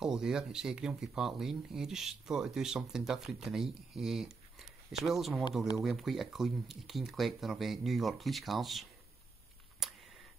Hello there, it's uh, Graeme from Park Lane. I uh, just thought I'd do something different tonight. Uh, as well as my model railway, I'm quite a clean, keen collector of uh, New York police cars.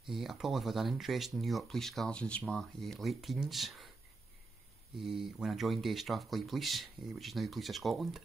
Uh, I probably have had an interest in New York police cars since my late teens, when I joined uh, Strathclyde Police, which is now Police of Scotland.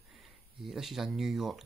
This is a New York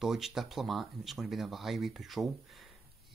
Dodge Diplomat and it's going to be in a highway patrol.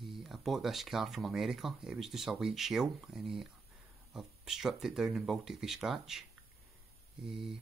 I bought this car from America, it was just a white shell and stripped it down and built it from scratch. Uh,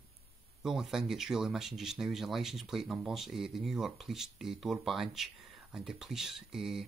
the only thing that's really missing just now is the license plate numbers, uh, the New York Police uh, door badge, and the police uh,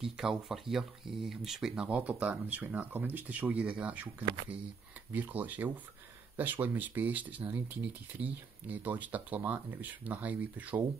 decal for here. Uh, I'm just waiting, I've ordered that and I'm just waiting that coming, just to show you the actual kind of uh, vehicle itself. This one was based, it's in a 1983 uh, Dodge Diplomat and it was from the Highway Patrol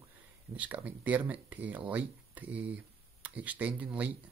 and it's got a McDermott uh, light, uh, extending light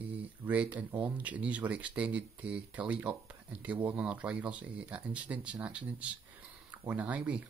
uh, red and orange, and these were extended to, to light up and to warn our drivers uh, at incidents and accidents on the highway.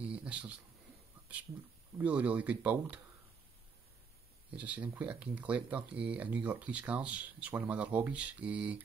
Uh, this is really, really good build. As I said, I'm quite a keen collector uh, of New York police cars. It's one of my other hobbies. Uh,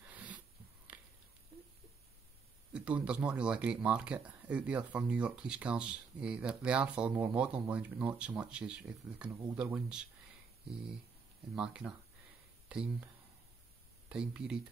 there's not really a great market out there for New York police cars. Uh, they are for more modern ones, but not so much as the kind of older ones. Uh, in my time time period.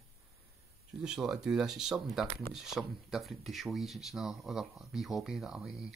So just thought I'd do this. It's something different. It's something different to show you. It's another other wee hobby that I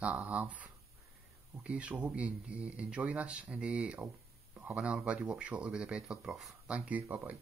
that I have. Okay, so I hope you enjoy this, and uh, I'll have another video up shortly with the Bedford Bruff. Thank you. Bye bye.